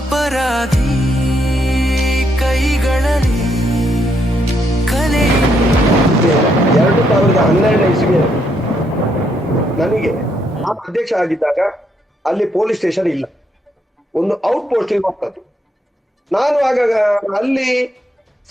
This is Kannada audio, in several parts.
ಅಪರಾಧಿ ಕೈಗಳಲ್ಲಿ ಕಲೆ. ಎರಡು ಸಾವಿರದ ಹನ್ನೆರಡನೇ ಇಸ್ವಿ ನನಗೆ ನಾನು ಅಧ್ಯಕ್ಷ ಆಗಿದ್ದಾಗ ಅಲ್ಲಿ ಪೊಲೀಸ್ ಸ್ಟೇಷನ್ ಇಲ್ಲ. ಒಂದು ಔಟ್ ಪೋಸ್ಟ್ ಇರುವಂತದ್ದು ನಾನು ಆಗ ಅಲ್ಲಿ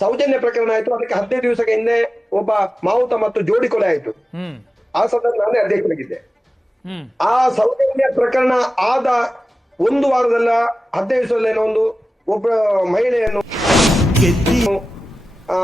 ಸೌಜನ್ಯ ಪ್ರಕರಣ ಆಯ್ತು. ಅದಕ್ಕೆ ಹದಿನೈದು ದಿವಸಕ್ಕೆ ಹಿಂದೆ ಒಬ್ಬ ಮಾವುತ ಮತ್ತು ಜೋಡಿ ಕೊಲೆ ಆಯ್ತು. ಆ ಸಂದರ್ಭ ನಾನೇ ಅಧ್ಯಕ್ಷರಾಗಿದ್ದೆ ಆ ಸೌಜನ್ಯ ಪ್ರಕರಣ ಆದ ಒಂದು ವಾರದಲ್ಲ ಹದಿನೈದು ಒಂದು ಒಬ್ಬ ಮಹಿಳೆಯನ್ನು ಆ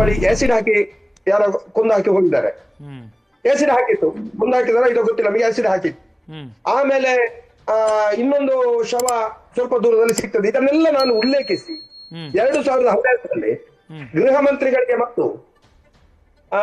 ಬಳಿ ಆಸಿಡ್ ಹಾಕಿ ಯಾರೋ ಕುಂದು ಹಾಕಿ ಹೋಗಿದ್ದಾರೆ. ಆಸಿಡ್ ಹಾಕಿತ್ತು. ಕುಂದು ಹಾಕಿದಾರ ಇದು ಗೊತ್ತಿಲ್ಲ ನಮಗೆ ಆಸಿಡ್ ಹಾಕಿತ್ತು. ಆಮೇಲೆ ಆ ಇನ್ನೊಂದು ಶವ ಸ್ವಲ್ಪ ದೂರದಲ್ಲಿ ಸಿಗ್ತದೆ. ಇದನ್ನೆಲ್ಲ ನಾನು ಉಲ್ಲೇಖಿಸಿ. ಎರಡು ಸಾವಿರದ ಹದಿನೈದರಲ್ಲಿ ಗೃಹ ಮಂತ್ರಿಗಳಿಗೆ ಮತ್ತು ಆ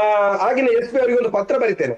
ಆಗಿನ ಎಸ್ ಪಿ ಅವರಿಗೆ ಒಂದು ಪತ್ರ ಬರಿತೇನೆ.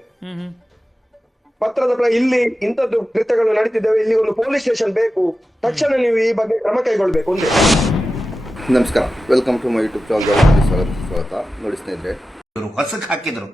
ಪತ್ರದ ಪ್ರ ಇಲ್ಲಿ ಇಂಥದ್ದು ಕೃತ್ಯಗಳು ನಡೀತಿದ್ದಾವೆ. ಇಲ್ಲಿ ಒಂದು ಪೊಲೀಸ್ ಸ್ಟೇಷನ್ ಬೇಕು. ತಕ್ಷಣ ನೀವು ಈ ಬಗ್ಗೆ ಕ್ರಮ ಕೈಗೊಳ್ಬೇಕು ಒಂದೇ. ನಮಸ್ಕಾರ. Welcome to my YouTube channel ಸ್ವಾಗತ ಸ್ವಾಗತ. ನೋಡಿ ಸ್ನೇಹಿತರೆ. ಇವರು ಹೊಸಕ್ ಹಾಕಿದ್ರು.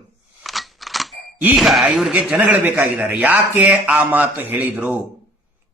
ಈಗ ಇವರಿಗೆ ಜನಗಳು ಬೇಕಾಗಿದ್ದಾರೆ. ಯಾಕೆ ಆ ಮಾತು ಹೇಳಿದ್ರು?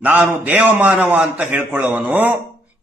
ನಾನು ದೇವಮಾನವ ಅಂತ ಹೇಳ್ಕೊಳ್ಳೋವನು.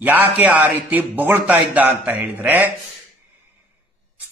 ಯಾಕೆ ಆ ರೀತಿ ಬೊಗಳ್ತಾ ಇದ್ದ ಅಂತ ಹೇಳಿದ್ರೆ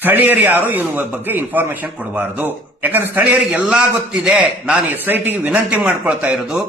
ಸ್ಥಳೀಯರು ಯಾರು ಇವನ ಬಗ್ಗೆ ಇನ್ಫಾರ್ಮೇಶನ್ ಕೊಡಬಾರದು. ಯಾಕಂದ್ರೆ ಸ್ಥಳೀಯರಿಗೆ ಎಲ್ಲಾ ಗೊತ್ತಿದೆ. ನಾನು ಎಸ್ ಐ ಟಿಗೆ ವಿನಂತಿ ಮಾಡ್ಕೊಳ್ತಾ ಇರೋದು.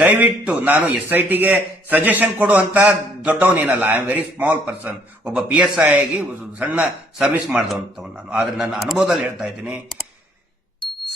ದಯವಿಟ್ಟು ನಾನು ಎಸ್ ಐ ಟಿಗೆ ಸಜೆಷನ್ ಕೊಡುವಂತ ದೊಡ್ಡವನೇನಲ್ಲ I am very small person ಒಬ್ಬ ಪಿ ಎಸ್ ಐ ಆಗಿ ಸಣ್ಣ ಸರ್ವಿಸ್ ಮಾಡಿದಂತವನು ನಾನು. ಆದ್ರೆ ನನ್ನ ಅನುಭವದಲ್ಲಿ ಹೇಳ್ತಾ ಇದ್ದೀನಿ,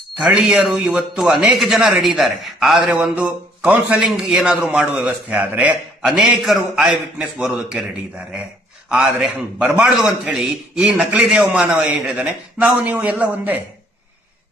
ಸ್ಥಳೀಯರು ಇವತ್ತು ಅನೇಕ ಜನ ರೆಡಿ ಇದ್ದಾರೆ. ಆದ್ರೆ ಒಂದು ಕೌನ್ಸೆಲಿಂಗ್ ಏನಾದರೂ ಮಾಡುವ ವ್ಯವಸ್ಥೆ ಆದ್ರೆ ಅನೇಕರು ಐ ವಿಟ್ನೆಸ್ ಬರೋದಕ್ಕೆ ರೆಡಿ ಇದ್ದಾರೆ. ಆದ್ರೆ ಹಂಗೆ ಬರಬಾರ್ದು ಅಂತ ಹೇಳಿ ಈ ನಕಲಿ ದೇವಮಾನವ ಏನ್ ಹೇಳಿದಾನೆ? ನಾವು ನೀವು ಎಲ್ಲ ಒಂದೇ.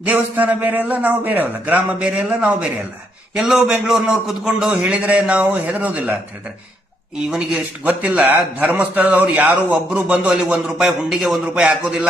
ದೇವಸ್ಥಾನ ಬೇರೆ ಅಲ್ಲ, ನಾವು ಬೇರೆ ಅಲ್ಲ. ಗ್ರಾಮ ಬೇರೆ ಅಲ್ಲ, ನಾವು ಬೇರೆ ಅಲ್ಲ. ಎಲ್ಲೋ ಬೆಂಗಳೂರಿನವ್ರು ಕುತ್ಕೊಂಡು ಹೇಳಿದ್ರೆ ನಾವು ಹೆದರೋದಿಲ್ಲ ಅಂತ ಹೇಳ್ತಾರೆ ಇವನಿಗೆ ಇಷ್ಟು ಗೊತ್ತಿಲ್ಲ. ಧರ್ಮಸ್ಥಳದವ್ರು ಯಾರು ಒಬ್ರು ಬಂದು ಅಲ್ಲಿ ಒಂದು ರೂಪಾಯಿ ಹುಂಡಿಗೆ ಒಂದು ರೂಪಾಯಿ ಹಾಕೋದಿಲ್ಲ.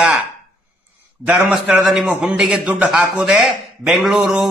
ಧರ್ಮಸ್ಥಳದ ನಿಮ್ಮ ಹುಂಡಿಗೆ ದುಡ್ಡು ಹಾಕೋದೆ ಬೆಂಗಳೂರು,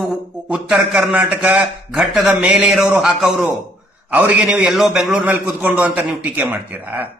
ಉತ್ತರ ಕರ್ನಾಟಕ ಘಟ್ಟದ ಮೇಲೆ ಇರೋರು ಹಾಕೋರು ಅವರಿಗೆ ನೀವು ಎಲ್ಲೋ ಬೆಂಗಳೂರಿನಲ್ಲಿ ಕುತ್ಕೊಂಡು ಅಂತ ನೀವು ಟೀಕೆ ಮಾಡ್ತೀರಾ?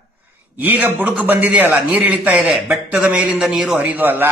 ಈಗ ಬುಡುಕು ಬಂದಿದೆಯಲ್ಲ, ನೀರು ಇಳಿತಾ ಇದೆ. ಬೆಟ್ಟದ ಮೇಲಿಂದ ನೀರು ಹರಿದು ಅಲ್ಲ.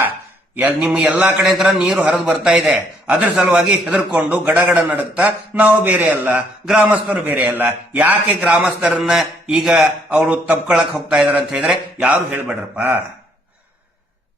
ನಿಮ್ಮ ಎಲ್ಲಾ ಕಡೆ ಹತ್ರ ನೀರು ಹರಿದು ಬರ್ತಾ ಇದೆ. ಅದ್ರ ಸಲುವಾಗಿ ಹೆದರ್ಕೊಂಡು ಗಡಗಡ ನಡುತ್ತಾ ನಾವು ಬೇರೆ ಅಲ್ಲ, ಗ್ರಾಮಸ್ಥರು ಬೇರೆ ಅಲ್ಲ. ಯಾಕೆ ಗ್ರಾಮಸ್ಥರನ್ನ ಈಗ ಅವರು ತಪ್ಕೊಳಕ್ ಹೋಗ್ತಾ ಇದಾರೆ ಅಂತ ಹೇಳಿದ್ರೆ ಯಾರು ಹೇಳ್ಬೇಡ್ರಪ್ಪ?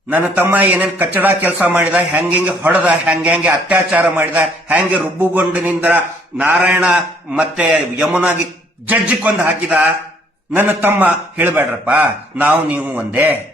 ನನ್ನ ತಮ್ಮ ಏನೇನ್ ಕಚ್ಚಡ ಕೆಲಸ ಮಾಡಿದ, ಹೆಂಗೆ ಹೊಡೆದ, ಹೆಂಗೆ ಹೆಂಗೆ ಅತ್ಯಾಚಾರ ಮಾಡಿದ, ಹೆಂಗೆ ರುಬ್ಬುಗೊಂಡಿನಿಂದ ನಾರಾಯಣ ಮತ್ತೆ ಯಮುನಾಗಿ ಜಡ್ಜಿ ಕೊಂದು ಹಾಕಿದ ನನ್ನ ತಮ್ಮ ಹೇಳಬೇಡ್ರಪ್ಪ, ನಾವು ನೀವು ಒಂದೇ.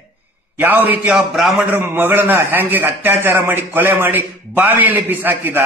ಯಾವ ರೀತಿ ಆ ಬ್ರಾಹ್ಮಣರ ಮಗಳನ್ನ ಹೆಂಗೆ ಅತ್ಯಾಚಾರ ಮಾಡಿ, ಕೊಲೆ ಮಾಡಿ ಬಾವಿಯಲ್ಲಿ ಬಿಸಾಕಿದ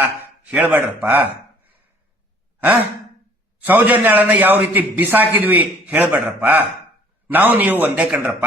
ಹೇಳಬೇಡ್ರಪ್ಪ. ಹ? ಸೌಜನ್ಯಾಳನ್ನ ಯಾವ ರೀತಿ ಬಿಸಾಕಿದ್ವಿ ಹೇಳಬೇಡ್ರಪ್ಪ. ನಾವು ನೀವು ಒಂದೇ ಕಂಡ್ರಪ್ಪ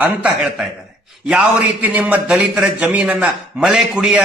ಅಂತ ಹೇಳ್ತಾ ಇದ್ದಾರೆ. ಯಾವ ರೀತಿ ನಿಮ್ಮ ದಲಿತರ ಜಮೀನನ್ನ ಮಲೆ ಕುಡಿಯ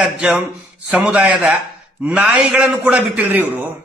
ಸಮುದಾಯದ ನಾಯಿಗಳನ್ನು ಕೂಡ ಬಿಟ್ಟಿಲ್ರಿ ಇವರು.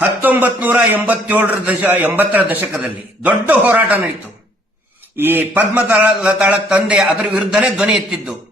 ಹತ್ತೊಂಬತ್ ನೂರ ಎಂಬತ್ತೇಳರ ದಶ, ಎಂಬತ್ತರ ದಶಕದಲ್ಲಿ ದೊಡ್ಡ ಹೋರಾಟ ನಡೀತು. ಈ ಲತಾಳ ತಂದೆ ಅದರ ವಿರುದ್ಧನೇ ಧ್ವನಿ ಎತ್ತಿದ್ದು.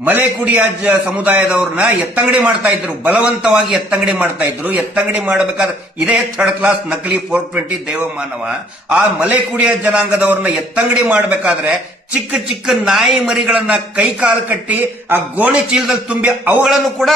ಮಲೆಕುಡಿಯ ಸಮುದಾಯದವ್ರನ್ನ ಎತ್ತಂಗಡಿ ಮಾಡ್ತಾ ಇದ್ರು, ಬಲವಂತವಾಗಿ ಎತ್ತಂಗಡಿ ಮಾಡ್ತಾ ಇದ್ರು. ಎತ್ತಂಗಡಿ ಮಾಡಬೇಕಾದ್ರೆ ಇದೇ ಥರ್ಡ್ ಕ್ಲಾಸ್ ನಕಲಿ ಫೋರ್ ಟ್ವೆಂಟಿ ದೇವಮಾನವ. ಆ ಮಲೆಕುಡಿಯ ಜನಾಂಗದವ್ರನ್ನ ಎತ್ತಂಗಡಿ ಮಾಡಬೇಕಾದ್ರೆ ಚಿಕ್ಕ ಚಿಕ್ಕ ನಾಯಿ ಮರಿಗಳನ್ನ ಕೈ ಕಾಲು ಕಟ್ಟಿ ಆ ಗೋಣಿ ಚೀಲದಲ್ಲಿ ತುಂಬಿ ಅವುಗಳನ್ನು ಕೂಡ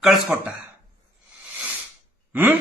ಕಳಿಸ್ಕೊಟ್ಟ. ಹ್ಮ್?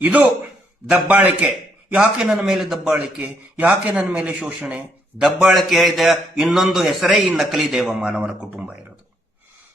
ಇದು ದಬ್ಬಾಳಿಕೆ. ಯಾಕೆ ನನ್ನ ಮೇಲೆ ದಬ್ಬಾಳಿಕೆ? ಯಾಕೆ ನನ್ನ ಮೇಲೆ ಶೋಷಣೆ? ದಬ್ಬಾಳಿಕೆ ಇದೆ ಇನ್ನೊಂದು ಹೆಸರೇ ಈ ನಕಲಿ ದೇವ ಮಾನವನ ಕುಟುಂಬ ಇರೋದು.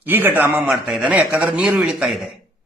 ಈಗ ಡ್ರಾಮಾ ಮಾಡ್ತಾ ಇದ್ದಾನೆ, ಯಾಕಂದ್ರೆ ನೀರು ಇಳಿತಾ ಇದೆ.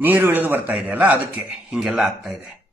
ನೀರು ಇಳಿದು ಬರ್ತಾ ಇದೆ ಅಲ್ಲ, ಅದಕ್ಕೆ ಹಿಂಗೆಲ್ಲ ಆಗ್ತಾ ಇದೆ.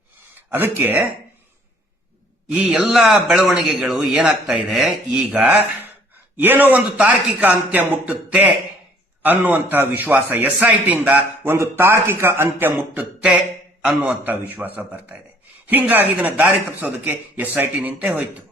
ಅದಕ್ಕೆ ಈ ಎಲ್ಲ ಬೆಳವಣಿಗೆಗಳು ಏನಾಗ್ತಾ ಇದೆ? ಈಗ ಏನೋ ಒಂದು ತಾರ್ಕಿಕ ಅಂತ್ಯ ಮುಟ್ಟುತ್ತೆ. ಅನ್ನುವಂತಹ ವಿಶ್ವಾಸ ಎಸ್ ಐ ಟಿಯಿಂದ ಒಂದು ತಾರ್ಕಿಕ ಅಂತ್ಯ ಮುಟ್ಟುತ್ತೆ ಅನ್ನುವಂತ ವಿಶ್ವಾಸ ಬರ್ತಾ ಇದೆ. ಹಿಂಗಾಗಿ ಇದನ್ನ ದಾರಿ ತಪ್ಪಿಸೋದಕ್ಕೆ ಎಸ್ ಐ ಟಿ ನಿಂತೆ ಹೋಯ್ತು.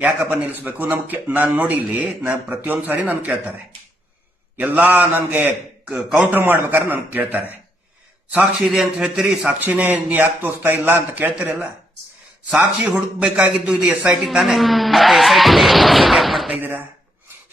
ಯಾಕಪ್ಪ ನಿಲ್ಲಿಸಬೇಕು? ನಮ್ಗೆ ನಾನು ನೋಡಿ ಇಲ್ಲಿ ನಾನು ಪ್ರತಿಯೊಂದು ಸಾರಿ ನನ್ ಕೇಳ್ತಾರೆ. ಎಲ್ಲಾ ನನ್ಗೆ ಕೌಂಟರ್ ಮಾಡ್ಬೇಕಾದ್ರೆ ನನ್ ಕೇಳ್ತಾರೆ. ಸಾಕ್ಷಿ ಇದೆ ಅಂತ ಹೇಳ್ತೀರಿ, ಸಾಕ್ಷಿನೇ ಯಾಕೆ ತೋರಿಸ್ತಾ ಇಲ್ಲ ಅಂತ ಕೇಳ್ತಿರಲ್ಲ? ಸಾಕ್ಷಿ ಹುಡುಕ್ಬೇಕಾಗಿದ್ದು ಇದು ಎಸ್ ಐ ಟಿ ತಾನೆ. ಮತ್ತೆ ಎಸ್ ಐ ಟಿ ಮಾಡ್ತಾ ಇದ್ದೀರಾ?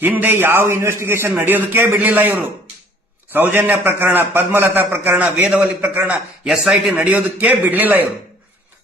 ಹಿಂದೆ ಯಾವ ಇನ್ವೆಸ್ಟಿಗೇಷನ್ ನಡೆಯೋದಕ್ಕೆ ಬಿಡಲಿಲ್ಲ ಇವರು. ಸೌಜನ್ಯ ಪ್ರಕರಣ, ಪದ್ಮಲತಾ ಪ್ರಕರಣ, ವೇದವಲ್ಲಿ ಪ್ರಕರಣ ಎಸ್ ಐ ಟಿ ನಡೆಯೋದಕ್ಕೆ ಬಿಡಲಿಲ್ಲ ಇವರು.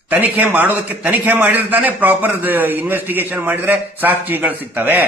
ತನಿಖೆ ಮಾಡೋದಕ್ಕೆ ತನಿಖೆ ಮಾಡಿರ್ತಾನೆ ಪ್ರಾಪರ್ ಇನ್ವೆಸ್ಟಿಗೇಷನ್ ಮಾಡಿದ್ರೆ ಸಾಕ್ಷಿಗಳು ಸಿಗ್ತವೆ.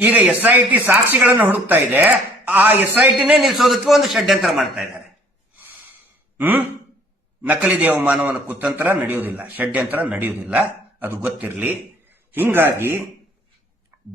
ಈಗ ಎಸ್ ಐ ಟಿ ಸಾಕ್ಷಿಗಳನ್ನು ಹುಡುಕ್ತಾ ಇದೆ, ಆ ಎಸ್ ಐ ಟಿನೇ ನಿಲ್ಸೋದಕ್ಕೆ ಒಂದು ಷಡ್ಯಂತ್ರ ಮಾಡ್ತಾ ಇದ್ದಾರೆ. ಹ್ಮ್? ನಕಲಿ ದೇವಮಾನವನ ಕುತಂತ್ರ ನಡೆಯುವುದಿಲ್ಲ, ಷಡ್ಯಂತ್ರ ನಡೆಯುವುದಿಲ್ಲ, ಅದು ಗೊತ್ತಿರಲಿ. ಹಿಂಗಾಗಿ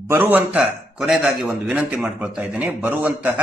ಬರುವಂತ ಕೊನೆಯದಾಗಿ ಒಂದು ವಿನಂತಿ ಮಾಡ್ಕೊಳ್ತಾ ಇದ್ದೀನಿ. ಬರುವಂತಹ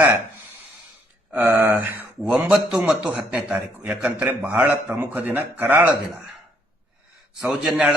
ಒಂಬತ್ತು ಮತ್ತು ಹತ್ತನೇ ತಾರೀಕು. ಯಾಕಂದ್ರೆ ಬಹಳ ಪ್ರಮುಖ ದಿನ, ಕರಾಳ ದಿನ. ಸೌಜನ್ಯಾಳ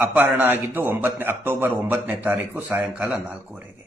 ಅಪಹರಣ ಆಗಿದ್ದು ಒಂಬತ್ತನೇ, ಅಕ್ಟೋಬರ್ ಒಂಬತ್ತನೇ ತಾರೀಕು ಸಾಯಂಕಾಲ ನಾಲ್ಕೂವರೆಗೆ.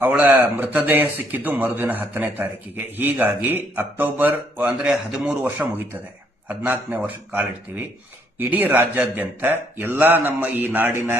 ಅವಳ ಮೃತದೇಹ ಸಿಕ್ಕಿದ್ದು ಮರುದಿನ ಹತ್ತನೇ ತಾರೀಕಿಗೆ. ಹೀಗಾಗಿ ಅಕ್ಟೋಬರ್, ಅಂದ್ರೆ ಹದಿಮೂರು ವರ್ಷ ಮುಗೀತದೆ. ಹದಿನಾಲ್ಕನೇ ವರ್ಷ ಕಾಲಿಡ್ತೀವಿ. ಇಡೀ ರಾಜ್ಯಾದ್ಯಂತ ಎಲ್ಲಾ ನಮ್ಮ ಈ ನಾಡಿನ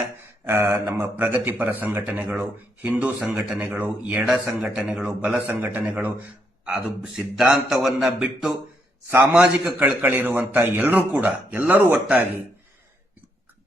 ನಮ್ಮ ಪ್ರಗತಿಪರ ಸಂಘಟನೆಗಳು, ಹಿಂದೂ ಸಂಘಟನೆಗಳು, ಎಡ ಸಂಘಟನೆಗಳು, ಬಲ ಸಂಘಟನೆಗಳು, ಅದು ಸಿದ್ಧಾಂತವನ್ನ ಬಿಟ್ಟು ಸಾಮಾಜಿಕ ಕಳಕಳಿರುವಂತ ಎಲ್ಲರೂ ಕೂಡ, ಎಲ್ಲರೂ ಒಟ್ಟಾಗಿ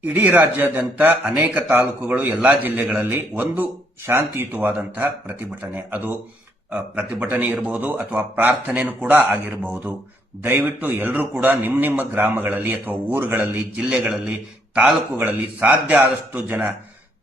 ಇಡೀ ರಾಜ್ಯಾದ್ಯಂತ ಅನೇಕ ತಾಲೂಕುಗಳು, ಎಲ್ಲಾ ಜಿಲ್ಲೆಗಳಲ್ಲಿ ಒಂದು ಶಾಂತಿಯುತವಾದಂತಹ ಪ್ರತಿಭಟನೆ. ಅದು ಪ್ರತಿಭಟನೆ ಇರಬಹುದು ಅಥವಾ ಪ್ರಾರ್ಥನೆಯೂ ಕೂಡ ಆಗಿರಬಹುದು. ದಯವಿಟ್ಟು ಎಲ್ಲರೂ ಕೂಡ ನಿಮ್ಮ ನಿಮ್ಮ ಗ್ರಾಮಗಳಲ್ಲಿ ಅಥವಾ ಊರುಗಳಲ್ಲಿ, ಜಿಲ್ಲೆಗಳಲ್ಲಿ ತಾಲೂಕುಗಳಲ್ಲಿ ಸಾಧ್ಯ ಆದಷ್ಟು ಜನ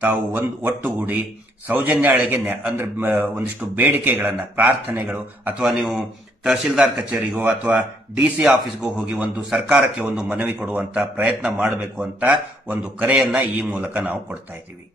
ತಾವು ಒಂದು ಒಟ್ಟುಗೂಡಿ ಸೌಜನ್ಯಾಳಿಗೆ ನ್ಯಾ- ಅಂದ್ರೆ ಒಂದಿಷ್ಟು ಬೇಡಿಕೆಗಳನ್ನು, ಪ್ರಾರ್ಥನೆಗಳು, ಅಥವಾ ನೀವು ತಹಶೀಲ್ದಾರ್ ಕಚೇರಿಗೋ ಅಥವಾ ಡಿಸಿ ಆಫೀಸ್ಗೋ ಹೋಗಿ ಒಂದು ಸರ್ಕಾರಕ್ಕೆ ಒಂದು ಮನವಿ ಕೊಡುವಂತ ಪ್ರಯತ್ನ ಮಾಡಬೇಕು ಅಂತ ಒಂದು ಕರೆಯನ್ನ ಈ ಮೂಲಕ ನಾವು ಕೊಡ್ತಾ ಇದ್ದೀವಿ.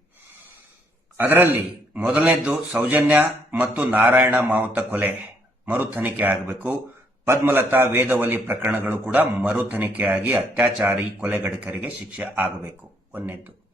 ಅದರಲ್ಲಿ ಮೊದಲನೇದ್ದು ಸೌಜನ್ಯ ಮತ್ತು ನಾರಾಯಣ ಮಾವುತ ಕೊಲೆ ಮರು ತನಿಖೆ ಆಗಬೇಕು. ಪದ್ಮಲತಾ ವೇದವಲಿ ಪ್ರಕರಣಗಳು ಕೂಡ ಮರು ತನಿಖೆಯಾಗಿ ಅತ್ಯಾಚಾರಿ ಕೊಲೆಗಡಕರಿಗೆ ಶಿಕ್ಷೆ ಆಗಬೇಕು. ಒಂದನೇದ್ದು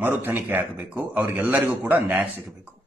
ಮರು ತನಿಖೆ ಆಗಬೇಕು. ಅವರಿಗೆಲ್ಲರಿಗೂ ಕೂಡ ನ್ಯಾಯ ಸಿಗಬೇಕು.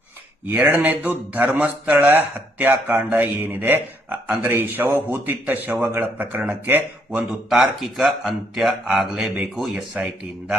ಎರಡನೇದ್ದು, ಧರ್ಮಸ್ಥಳ ಹತ್ಯಾಕಾಂಡ ಏನಿದೆ? ಅಂದರೆ ಅಂದ್ರೆ ಈ ಶವ, ಹೂತಿಟ್ಟ ಶವಗಳ ಪ್ರಕರಣಕ್ಕೆ ಒಂದು ತಾರ್ಕಿಕ ಅಂತ್ಯ ಆಗಲೇಬೇಕು ಎಸ್ಐಟಿಯಿಂದ.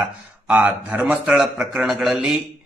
ಆ ಧರ್ಮಸ್ಥಳ ಪ್ರಕರಣಗಳಲ್ಲಿ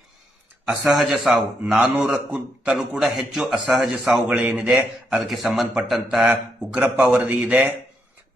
ಅಸಹಜ ಸಾವು. ನಾನೂರಕ್ಕಿಂತಲೂ ಕೂಡ ಹೆಚ್ಚು ಅಸಹಜ ಸಾವುಗಳೇನಿದೆ. ಅದಕ್ಕೆ ಸಂಬಂಧಪಟ್ಟಂತಹ ಉಗ್ರಪ್ಪ ವರದಿ ಇದೆ.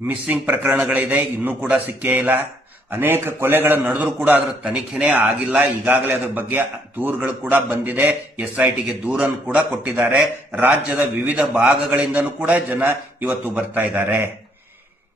ಮಿಸ್ಸಿಂಗ್ ಪ್ರಕರಣಗಳಿದೆ. ಇನ್ನೂ ಕೂಡ ಸಿಕ್ಕೇ ಇಲ್ಲ. ಅನೇಕ ಕೊಲೆಗಳು ನಡೆದರೂ ಕೂಡ ಅದರ ತನಿಖೆನೇ ಆಗಿಲ್ಲ. ಈಗಾಗಲೇ ಅದರ ಬಗ್ಗೆ ದೂರುಗಳು ಕೂಡ ಬಂದಿದೆ. ಎಸ್ಐಟಿಗೆ ದೂರನ್ನು ಕೂಡ ಕೊಟ್ಟಿದ್ದಾರೆ. ರಾಜ್ಯದ ವಿವಿಧ ಭಾಗಗಳಿಂದನೂ ಕೂಡ ಜನ ಇವತ್ತು ಬರ್ತಾ ಇದ್ದಾರೆ.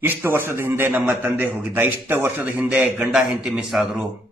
ಇಷ್ಟು ವರ್ಷದ ಹಿಂದೆ ನಮ್ಮ ತಂದೆ ಹೋಗಿದ್ದ, ಇಷ್ಟು ವರ್ಷದ ಹಿಂದೆ ಗಂಡ ಹೆಂಡತಿ ಮಿಸ್ ಆದರು.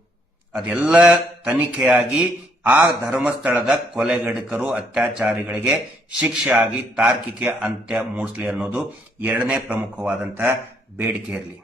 ಅದೆಲ್ಲ ತನಿಖೆಯಾಗಿ ಆ ಧರ್ಮಸ್ಥಳದ ಕೊಲೆಗಡಕರು ಅತ್ಯಾಚಾರಿಗಳಿಗೆ ಶಿಕ್ಷೆ ಆಗಿ ತಾರ್ಕಿಕ ಅಂತ್ಯ ಮೂಡಿಸಲಿ ಅನ್ನೋದು ಎರಡನೇ ಪ್ರಮುಖವಾದಂತಹ ಬೇಡಿಕೆ ಇರಲಿ.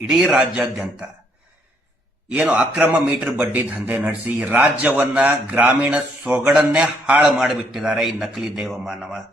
ಇಡೀ ರಾಜ್ಯಾದ್ಯಂತ ಏನು ಅಕ್ರಮ ಮೀಟರ್ ಬಡ್ಡಿ ದಂಧೆ ನಡೆಸಿ ರಾಜ್ಯವನ್ನ ಗ್ರಾಮೀಣ ಸೊಗಡನ್ನೇ ಹಾಳು ಮಾಡಿಬಿಟ್ಟಿದ್ದಾರೆ ಈ ನಕಲಿ ದೇವಮಾನವ.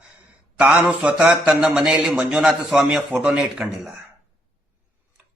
ತಾನು ಸ್ವತಃ ತನ್ನ ಮನೆಯಲ್ಲಿ ಮಂಜುನಾಥ ಸ್ವಾಮಿಯ ಫೋಟೋನೇ ಇಟ್ಕೊಂಡಿಲ್ಲ.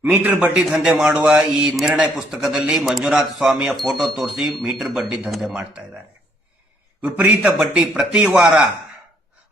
ಮೀಟರ್ ಬಡ್ಡಿ ದಂಧೆ ಮಾಡುವ ಈ ನಿರ್ಣಯ ಪುಸ್ತಕದಲ್ಲಿ ಮಂಜುನಾಥ ಸ್ವಾಮಿಯ ಫೋಟೋ ತೋರಿಸಿ ಮೀಟರ್ ಬಡ್ಡಿ ದಂಧೆ ಮಾಡ್ತಾ ಇದ್ದಾರೆ ವಿಪರೀತ ಬಡ್ಡಿ ಪ್ರತಿ ವಾರ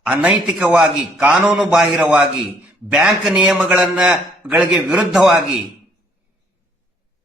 ಅನೈತಿಕವಾಗಿ ಕಾನೂನು ಬಾಹಿರವಾಗಿ ಬ್ಯಾಂಕ್ ನಿಯಮಗಳನ್ನ ಗಳಿಗೆ ವಿರುದ್ಧವಾಗಿ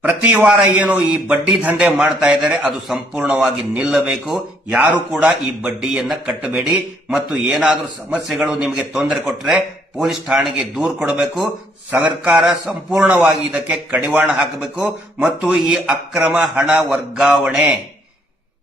ಪ್ರತಿ ವಾರ ಏನು ಈ ಬಡ್ಡಿ ದಂಧೆ ಮಾಡ್ತಾ ಇದ್ದಾರೆ, ಅದು ಸಂಪೂರ್ಣವಾಗಿ ನಿಲ್ಲಬೇಕು. ಯಾರು ಕೂಡ ಈ ಬಡ್ಡಿಯನ್ನ ಕಟ್ಟಬೇಡಿ. ಮತ್ತು ಏನಾದರೂ ಸಮಸ್ಯೆಗಳು ನಿಮಗೆ ತೊಂದರೆ ಕೊಟ್ಟರೆ ಪೊಲೀಸ್ ಠಾಣೆಗೆ ದೂರು ಕೊಡಬೇಕು. ಸರ್ಕಾರ ಸಂಪೂರ್ಣವಾಗಿ ಇದಕ್ಕೆ ಕಡಿವಾಣ ಹಾಕಬೇಕು. ಮತ್ತು ಈ ಅಕ್ರಮ ಹಣ ವರ್ಗಾವಣೆ,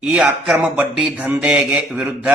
ಈ ಅಕ್ರಮ ಬಡ್ಡಿ ದಂಧೆಗೆ ವಿರುದ್ಧ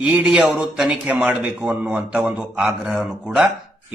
ಇಡಿ ಅವರು ತನಿಖೆ ಮಾಡಬೇಕು ಅನ್ನುವಂತ ಒಂದು ಆಗ್ರಹವನ್ನು ಕೂಡ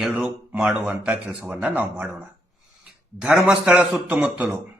ಎಲ್ಲರೂ ಮಾಡುವಂತ ಕೆಲಸವನ್ನ ನಾವು ಮಾಡೋಣ. ಧರ್ಮಸ್ಥಳ ಸುತ್ತಮುತ್ತಲು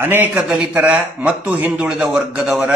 ಅನೇಕ ದಲಿತರ ಮತ್ತು ಹಿಂದುಳಿದ ವರ್ಗದವರ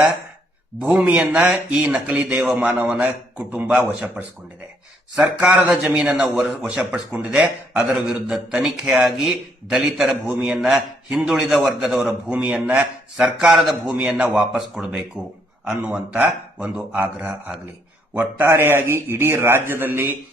ಭೂಮಿಯನ್ನ ಈ ನಕಲಿ ದೇವಮಾನವನ ಕುಟುಂಬ ವಶಪಡಿಸಿಕೊಂಡಿದೆ. ಸರ್ಕಾರದ ಜಮೀನನ್ನ ವಶಪಡಿಸಿಕೊಂಡಿದೆ. ಅದರ ವಿರುದ್ಧ ತನಿಖೆಯಾಗಿ ದಲಿತರ ಭೂಮಿಯನ್ನ, ಹಿಂದುಳಿದ ವರ್ಗದವರ ಭೂಮಿಯನ್ನ, ಸರ್ಕಾರದ ಭೂಮಿಯನ್ನ ವಾಪಸ್ ಕೊಡಬೇಕು ಅನ್ನುವಂತ ಒಂದು ಆಗ್ರಹ ಆಗಲಿ. ಒಟ್ಟಾರೆಯಾಗಿ ಇಡೀ ರಾಜ್ಯದಲ್ಲಿ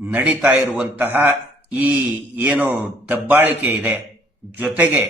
ನಡೀತಾ ಇರುವಂತಹ ಈ ಏನು ದಬ್ಬಾಳಿಕೆ ಇದೆ ಜೊತೆಗೆ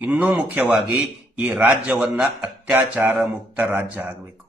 ಇನ್ನೂ ಮುಖ್ಯವಾಗಿ ಈ ರಾಜ್ಯವನ್ನ ಅತ್ಯಾಚಾರ ಮುಕ್ತ ರಾಜ್ಯ ಆಗಬೇಕು.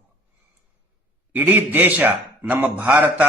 ಇಡೀ ದೇಶ ನಮ್ಮ ಭಾರತ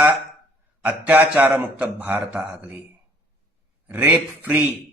ಅತ್ಯಾಚಾರ ಮುಕ್ತ ಭಾರತ ಆಗಲಿ ರೇಪ್ ಫ್ರೀ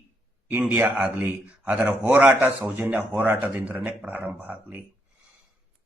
ಇಂಡಿಯಾ ಆಗಲಿ, ಅದರ ಹೋರಾಟ ಸೌಜನ್ಯ ಹೋರಾಟದಿಂದಲೇ ಪ್ರಾರಂಭ ಆಗಲಿ.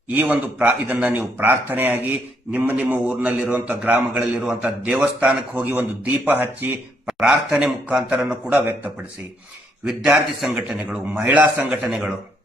ಈ ಒಂದು ಪ್ರಾ, ಇದನ್ನ ನೀವು ಪ್ರಾರ್ಥನೆಯಾಗಿ ನಿಮ್ಮ ನಿಮ್ಮ ಊರಿನಲ್ಲಿರುವಂತಹ ಗ್ರಾಮಗಳಲ್ಲಿರುವಂತಹ ದೇವಸ್ಥಾನಕ್ಕೆ ಹೋಗಿ ಒಂದು ದೀಪ ಹಚ್ಚಿ ಪ್ರಾರ್ಥನೆ ಮುಖಾಂತರನು ಕೂಡ ವ್ಯಕ್ತಪಡಿಸಿ ವಿದ್ಯಾರ್ಥಿ ಸಂಘಟನೆಗಳು, ಮಹಿಳಾ ಸಂಘಟನೆಗಳು,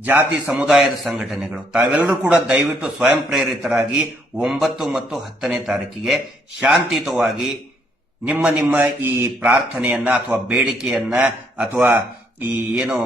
ಜಾತಿ ಸಮುದಾಯದ ಸಂಘಟನೆಗಳು, ತಾವೆಲ್ಲರೂ ಕೂಡ ದಯವಿಟ್ಟು ಸ್ವಯಂ ಪ್ರೇರಿತರಾಗಿ ಒಂಬತ್ತು ಮತ್ತು ಹತ್ತನೇ ತಾರೀಕಿಗೆ ಶಾಂತಿಯುತವಾಗಿ ನಿಮ್ಮ ನಿಮ್ಮ ಈ ಪ್ರಾರ್ಥನೆಯನ್ನ ಅಥವಾ ಬೇಡಿಕೆಯನ್ನ ಅಥವಾ ಈ ಏನು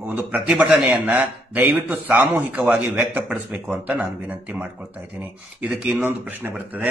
ಒಂದು ಪ್ರತಿಭಟನೆಯನ್ನ ದಯವಿಟ್ಟು ಸಾಮೂಹಿಕವಾಗಿ ವ್ಯಕ್ತಪಡಿಸಬೇಕು ಅಂತ ನಾನು ವಿನಂತಿ ಮಾಡ್ಕೊಳ್ತಾ ಇದ್ದೀನಿ. ಇದಕ್ಕೆ ಇನ್ನೊಂದು ಪ್ರಶ್ನೆ ಬರ್ತದೆ.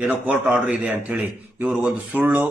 ಏನೋ ಕೋರ್ಟ್ ಆರ್ಡರ್ ಇದೆ ಅಂತ ಹೇಳಿ ಇವರು ಒಂದು ಸುಳ್ಳು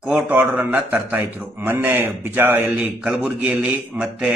ಕೋರ್ಟ್ ಆರ್ಡರ್ ಅನ್ನ ತರ್ತಾ ಇದ್ರು. ಮೊನ್ನೆ ಬಿಜಾ ಎಲ್ಲಿ ಕಲಬುರಗಿಯಲ್ಲಿ ಮತ್ತೆ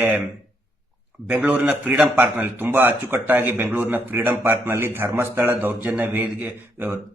ಬೆಂಗಳೂರಿನ ಫ್ರೀಡಂ ಪಾರ್ಕ್ನಲ್ಲಿ, ತುಂಬಾ ಅಚ್ಚುಕಟ್ಟಾಗಿ ಬೆಂಗಳೂರಿನ ಫ್ರೀಡಂ ಪಾರ್ಕ್ನಲ್ಲಿ ಧರ್ಮಸ್ಥಳ ದೌರ್ಜನ್ಯ ವೇದಿಕೆ,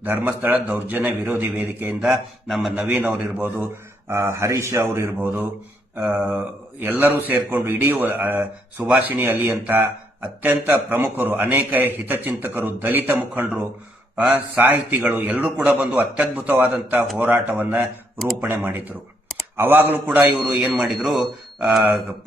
ಧರ್ಮಸ್ಥಳ ದೌರ್ಜನ್ಯ ವಿರೋಧಿ ವೇದಿಕೆಯಿಂದ ನಮ್ಮ ನವೀನ್ ಅವರಿರ್ಬೋದು ಹರೀಶ್ ಅವರು ಇರ್ಬೋದು ಎಲ್ಲರೂ ಸೇರ್ಕೊಂಡು ಇಡೀ ಸುಭಾಷಿಣಿ ಅಲಿ ಅಂತ ಅತ್ಯಂತ ಪ್ರಮುಖರು, ಅನೇಕ ಹಿತಚಿಂತಕರು, ದಲಿತ ಮುಖಂಡರು ಸಾಹಿತಿಗಳು ಎಲ್ಲರೂ ಕೂಡ ಬಂದು ಅತ್ಯದ್ಭುತವಾದಂತಹ ಹೋರಾಟವನ್ನ ರೂಪಣೆ ಮಾಡಿದ್ರು. ಅವಾಗಲೂ ಕೂಡ ಇವರು ಏನ್ ಮಾಡಿದ್ರು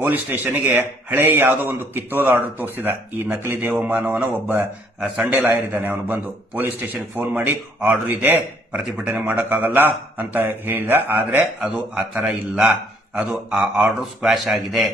ಪೊಲೀಸ್ ಸ್ಟೇಷನ್ಗೆ ಹಳೆ ಯಾವುದೋ ಒಂದು ಕಿತ್ತೋದ ಆರ್ಡರ್ ತೋರಿಸಿದ ಈ ನಕಲಿ ದೇವಮಾನವನ ಒಬ್ಬ ಸಂಡೆ ಲಾಯರ್ ಇದ್ದಾನೆ, ಅವನು ಬಂದು ಪೊಲೀಸ್ ಸ್ಟೇಷನ್ ಫೋನ್ ಮಾಡಿ ಆರ್ಡರ್ ಇದೆ, ಪ್ರತಿಭಟನೆ ಮಾಡೋಕ್ಕಾಗಲ್ಲ ಅಂತ ಹೇಳಿದ. ಆದರೆ ಅದು ಆ ಥರ ಇಲ್ಲ. ಅದು ಆ ಆರ್ಡರ್ ಸ್ಕ್ವಾಶ್ ಆಗಿದೆ.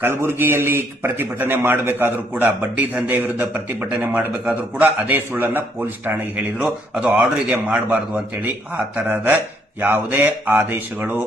ಕಲಬುರಗಿಯಲ್ಲಿ ಪ್ರತಿಭಟನೆ ಮಾಡಬೇಕಾದ್ರೂ ಕೂಡ, ಬಡ್ಡಿ ದಂಧೆ ವಿರುದ್ಧ ಪ್ರತಿಭಟನೆ ಮಾಡಬೇಕಾದ್ರೂ ಕೂಡ ಅದೇ ಸುಳ್ಳನ್ನ ಪೊಲೀಸ್ ಠಾಣೆಗೆ ಹೇಳಿದ್ರು. ಅದು ಆರ್ಡರ್ ಇದೆ, ಮಾಡಬಾರದು ಅಂತೇಳಿ ಆ ತರಹದ ಯಾವುದೇ ಆದೇಶಗಳು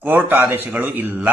ಕೋರ್ಟ್ ಆದೇಶಗಳು ಇಲ್ಲ.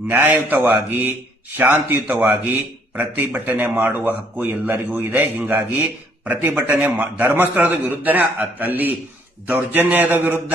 ನ್ಯಾಯಯುತವಾಗಿ, ಶಾಂತಿಯುತವಾಗಿ ಪ್ರತಿಭಟನೆ ಮಾಡುವ ಹಕ್ಕು ಎಲ್ಲರಿಗೂ ಇದೆ. ಹಿಂಗಾಗಿ ಪ್ರತಿಭಟನೆ ಧರ್ಮಸ್ಥಳದ ವಿರುದ್ಧನೇ, ಅಲ್ಲಿ ದೌರ್ಜನ್ಯದ ವಿರುದ್ಧ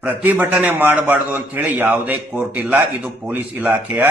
ಪ್ರತಿಭಟನೆ ಮಾಡಬಾರದು ಅಂತ ಹೇಳಿ ಯಾವುದೇ ಕೋರ್ಟ್ ಇಲ್ಲ. ಇದು ಪೊಲೀಸ್ ಇಲಾಖೆಯ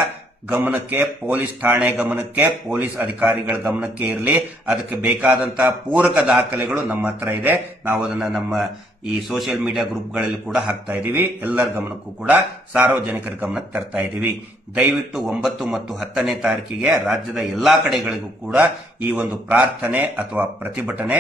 ಗಮನಕ್ಕೆ, ಪೊಲೀಸ್ ಠಾಣೆ ಗಮನಕ್ಕೆ, ಪೊಲೀಸ್ ಅಧಿಕಾರಿಗಳ ಗಮನಕ್ಕೆ ಇರಲಿ. ಅದಕ್ಕೆ ಬೇಕಾದಂತಹ ಪೂರಕ ದಾಖಲೆಗಳು ನಮ್ಮ ಹತ್ರ ಇದೆ. ನಾವು ಅದನ್ನ ನಮ್ಮ ಈ ಸೋಷಿಯಲ್ ಮೀಡಿಯಾ ಗ್ರೂಪ್ಗಳಲ್ಲಿ ಕೂಡ ಹಾಕ್ತಾ ಇದೀವಿ. ಎಲ್ಲರ ಗಮನಕ್ಕೂ ಕೂಡ ಸಾರ್ವಜನಿಕರ ಗಮನಕ್ಕೆ ತರ್ತಾ ಇದೀವಿ. ದಯವಿಟ್ಟು ಒಂಬತ್ತು ಮತ್ತು ಹತ್ತನೇ ತಾರೀಕಿಗೆ ರಾಜ್ಯದ ಎಲ್ಲಾ ಕಡೆಗಳಿಗೂ ಕೂಡ ಈ ಒಂದು ಪ್ರಾರ್ಥನೆ ಅಥವಾ ಪ್ರತಿಭಟನೆ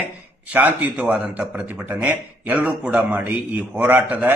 ಶಾಂತಿಯುತವಾದಂತಹ ಪ್ರತಿಭಟನೆ ಎಲ್ಲರೂ ಕೂಡ ಮಾಡಿ ಈ ಹೋರಾಟದ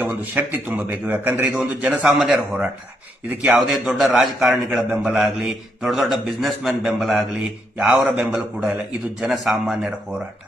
ಒಂದು ಶಕ್ತಿ ತುಂಬಬೇಕು. ಯಾಕಂದ್ರೆ ಇದು ಒಂದು ಜನಸಾಮಾನ್ಯರ ಹೋರಾಟ. ಇದಕ್ಕೆ ಯಾವುದೇ ದೊಡ್ಡ ರಾಜಕಾರಣಿಗಳ ಬೆಂಬಲ ಆಗಲಿ, ದೊಡ್ಡ ದೊಡ್ಡ ಬಿಸ್ನೆಸ್ ಮ್ಯಾನ್ ಬೆಂಬಲ ಆಗಲಿ, ಯಾವರ ಬೆಂಬಲ ಕೂಡ ಇಲ್ಲ. ಇದು ಜನಸಾಮಾನ್ಯರ ಹೋರಾಟ.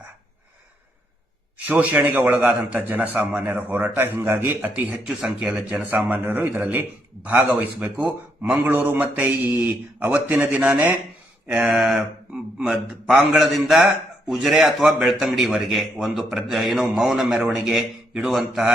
ಶೋಷಣೆಗೆ ಒಳಗಾದಂತ ಜನಸಾಮಾನ್ಯರ ಹೋರಾಟ. ಹಿಂಗಾಗಿ ಅತಿ ಹೆಚ್ಚು ಸಂಖ್ಯೆಯಲ್ಲಿ ಜನಸಾಮಾನ್ಯರು ಇದರಲ್ಲಿ ಭಾಗವಹಿಸಬೇಕು. ಮಂಗಳೂರು ಮತ್ತೆ ಈ ಅವತ್ತಿನ ದಿನಾನೇ ಪಾಂಗಳದಿಂದ ಉಜಿರೆ ಅಥವಾ ಬೆಳ್ತಂಗಡಿವರೆಗೆ ಒಂದು ಏನು ಮೌನ ಮೆರವಣಿಗೆ ಇಡುವಂತಹ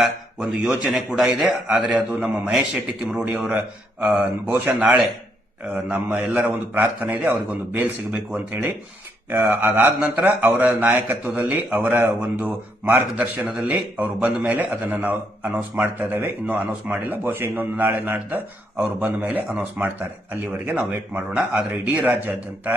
ಒಂದು ಯೋಚನೆ ಕೂಡ ಇದೆ. ಆದರೆ ಅದು ನಮ್ಮ ಮಹೇಶ್ ಶೆಟ್ಟಿ ತಿಮರೋಡಿ ಅವರ ಬಹುಶಃ ನಾಳೆ ನಮ್ಮ ಎಲ್ಲರ ಒಂದು ಪ್ರಾರ್ಥನೆ ಇದೆ. ಅವರಿಗೊಂದು ಬೇಲ್ ಸಿಗಬೇಕು ಅಂತ ಹೇಳಿ. ಅದಾದ ನಂತರ ಅವರ ನಾಯಕತ್ವದಲ್ಲಿ, ಅವರ ಒಂದು ಮಾರ್ಗದರ್ಶನದಲ್ಲಿ ಅವರು ಬಂದ ಮೇಲೆ ಅದನ್ನು ನಾವು ಅನೌನ್ಸ್ ಮಾಡ್ತಾ ಇದ್ದೇವೆ. ಇನ್ನೂ ಅನೌನ್ಸ್ ಮಾಡಿಲ್ಲ. ಬಹುಶಃ ಇನ್ನೊಂದು ನಾಳೆ ನಾಡ್ದ ಅವರು ಬಂದ ಮೇಲೆ ಅನೌನ್ಸ್ ಮಾಡ್ತಾರೆ. ಅಲ್ಲಿವರೆಗೆ ನಾವು ವೇಟ್ ಮಾಡೋಣ. ಆದರೆ ಇಡೀ ರಾಜ್ಯಾದ್ಯಂತ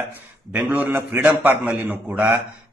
ಬೆಂಗಳೂರಿನ ಫ್ರೀಡಂ ಪಾರ್ಕ್ನಲ್ಲಿನೂ ಕೂಡ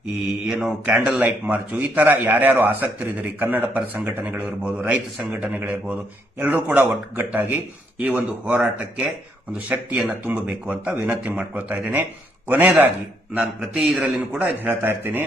ಈ ಏನು ಕ್ಯಾಂಡಲ್ ಲೈಟ್ ಮಾರ್ಚು ಈ ತರ ಯಾರ್ಯಾರು ಆಸಕ್ತರಿದ್ದೀರಿ ಕನ್ನಡ ಪರ ಸಂಘಟನೆಗಳು ಇರ್ಬೋದು, ರೈತ ಸಂಘಟನೆಗಳಿರ್ಬೋದು ಎಲ್ಲರೂ ಕೂಡ ಒಗ್ಗಟ್ಟಾಗಿ ಈ ಒಂದು ಹೋರಾಟಕ್ಕೆ ಒಂದು ಶಕ್ತಿಯನ್ನ ತುಂಬಬೇಕು ಅಂತ ವಿನಂತಿ ಮಾಡ್ಕೊಳ್ತಾ ಇದ್ದೇನೆ. ಕೊನೆಯದಾಗಿ ನಾನು ಪ್ರತಿ ಇದರಲ್ಲಿನೂ ಕೂಡ ಹೇಳ್ತಾ ಇರ್ತೀನಿ.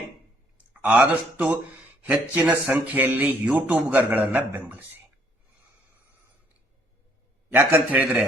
ಆದಷ್ಟು ಹೆಚ್ಚಿನ ಸಂಖ್ಯೆಯಲ್ಲಿ ಯೂಟ್ಯೂಬ್ಗರ್ಗಳನ್ನ ಬೆಂಬಲಿಸಿ. ಯಾಕಂತ ಹೇಳಿದ್ರೆ,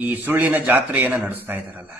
ಈ ಸುಳ್ಳಿನ ಜಾತ್ರೆಯನ್ನ ನಡೆಸ್ತಾ ಇದ್ದಾರಲ್ಲ.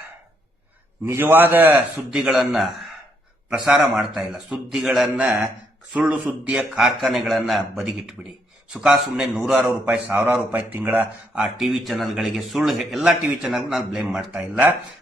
ನಿಜವಾದ ಸುದ್ದಿಗಳನ್ನ ಪ್ರಸಾರ ಮಾಡ್ತಾ ಇಲ್ಲ. ಸುದ್ದಿಗಳನ್ನ, ಸುಳ್ಳು ಸುದ್ದಿಯ ಕಾರ್ಖಾನೆಗಳನ್ನ ಬದಿಗಿಟ್ಬಿಡಿ. ಸುಖ ಸುಮ್ಮನೆ ನೂರಾರು ರೂಪಾಯಿ, ಸಾವಿರಾರು ರೂಪಾಯಿ ತಿಂಗಳ ಆ ಟಿವಿ ಚಾನೆಲ್ಗಳಿಗೆ ಸುಳ್ಳು ಎಲ್ಲಾ ಟಿವಿ ಚಾನಲ್ ನಾನು ಬ್ಲೇಮ್ ಮಾಡ್ತಾ ಇಲ್ಲ.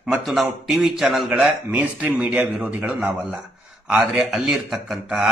ಮತ್ತು ನಾವು ಟಿವಿ ಚಾನೆಲ್ಗಳ ಮೇನ್ ಸ್ಟ್ರೀಮ್ ಮೀಡಿಯಾ ವಿರೋಧಿಗಳು ನಾವಲ್ಲ. ಆದರೆ ಅಲ್ಲಿರ್ತಕ್ಕಂತಹ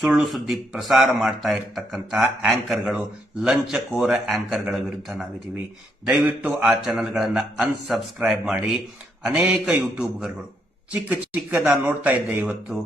ಸುಳ್ಳು ಸುದ್ದಿ ಪ್ರಸಾರ ಮಾಡ್ತಾ ಇರತಕ್ಕಂತಹ ಆಂಕರ್ಗಳು, ಲಂಚಕೋರ ಆಂಕರ್ಗಳ ವಿರುದ್ಧ ನಾವಿದ್ದೀವಿ ದಯವಿಟ್ಟು ಆ ಚಾನೆಲ್ಗಳನ್ನು ಅನ್ಸಬ್ಸ್ಕ್ರೈಬ್ ಮಾಡಿ. ಅನೇಕ ಯೂಟ್ಯೂಬ್ಗರ್ಗಳು ಚಿಕ್ಕ ಚಿಕ್ಕ ನಾನು ನೋಡ್ತಾ ಇದ್ದೆ ಇವತ್ತು.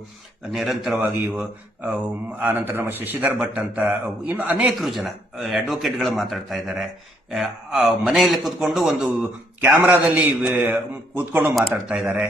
ನಿರಂತರವಾಗಿ ಆನಂತರ ನಮ್ಮ ಶಶಿಧರ್ ಭಟ್ ಅಂತ ಇನ್ನು ಅನೇಕರು ಜನ ಅಡ್ವೊಕೇಟ್ಗಳು ಮಾತಾಡ್ತಾ ಇದ್ದಾರೆ. ಮನೆಯಲ್ಲಿ ಕೂತ್ಕೊಂಡು ಒಂದು ಕ್ಯಾಮ್ರಾದಲ್ಲಿ ಕೂತ್ಕೊಂಡು ಮಾತಾಡ್ತಾ ಇದ್ದಾರೆ.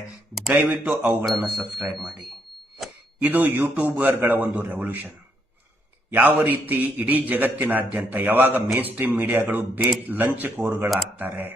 ದಯವಿಟ್ಟು ಅವುಗಳನ್ನು ಸಬ್ಸ್ಕ್ರೈಬ್ ಮಾಡಿ. ಇದು ಯೂಟ್ಯೂಬರ್ಗಳ ಒಂದು ರೆವಲ್ಯೂಷನ್ ಯಾವ ರೀತಿ ಇಡೀ ಜಗತ್ತಿನಾದ್ಯಂತ ಯಾವಾಗ ಮೇನ್ ಸ್ಟ್ರೀಮ್ ಮೀಡಿಯಾಗಳು ಬೇ ಲಂಚಕೋರುಗಳಾಗ್ತಾರೆ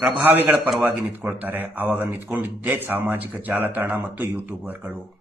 ಪ್ರಭಾವಿಗಳ ಪರವಾಗಿ ನಿಂತ್ಕೊಳ್ತಾರೆ. ಆವಾಗ ನಿಂತ್ಕೊಂಡಿದ್ದೇ ಸಾಮಾಜಿಕ ಜಾಲತಾಣ ಮತ್ತು ಯೂಟ್ಯೂಬರ್ಗಳು.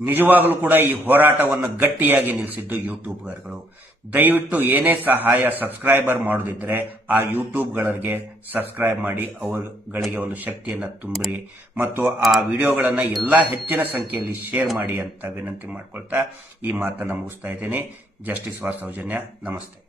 ನಿಜವಾಗಲೂ ಕೂಡ ಈ ಹೋರಾಟವನ್ನು ಗಟ್ಟಿಯಾಗಿ ನಿಲ್ಲಿಸಿದ್ದು ಯೂಟ್ಯೂಬರ್ಗಳು ದಯವಿಟ್ಟು ಏನೇ ಸಹಾಯ ಸಬ್ಸ್ಕ್ರೈಬರ್ ಮಾಡೋದಿದ್ರೆ ಆ ಯೂಟ್ಯೂಬ್ಗಳಿಗೆ ಸಬ್ಸ್ಕ್ರೈಬ್ ಮಾಡಿ ಅವುಗಳಿಗೆ ಒಂದು ಶಕ್ತಿಯನ್ನು ತುಂಬಿರಿ ಮತ್ತು ಆ ವಿಡಿಯೋಗಳನ್ನು ಎಲ್ಲಾ ಹೆಚ್ಚಿನ ಸಂಖ್ಯೆಯಲ್ಲಿ ಶೇರ್ ಮಾಡಿ ಅಂತ ವಿನಂತಿ ಮಾಡಿಕೊಳ್ತಾ ಈ ಮಾತನ್ನು ಮುಗಿಸ್ತಾ ಇದ್ದೇನೆ. ಜಸ್ಟಿಸ್ ವಾಸ್ ಸೌಜನ್ಯ, ನಮಸ್ತೆ.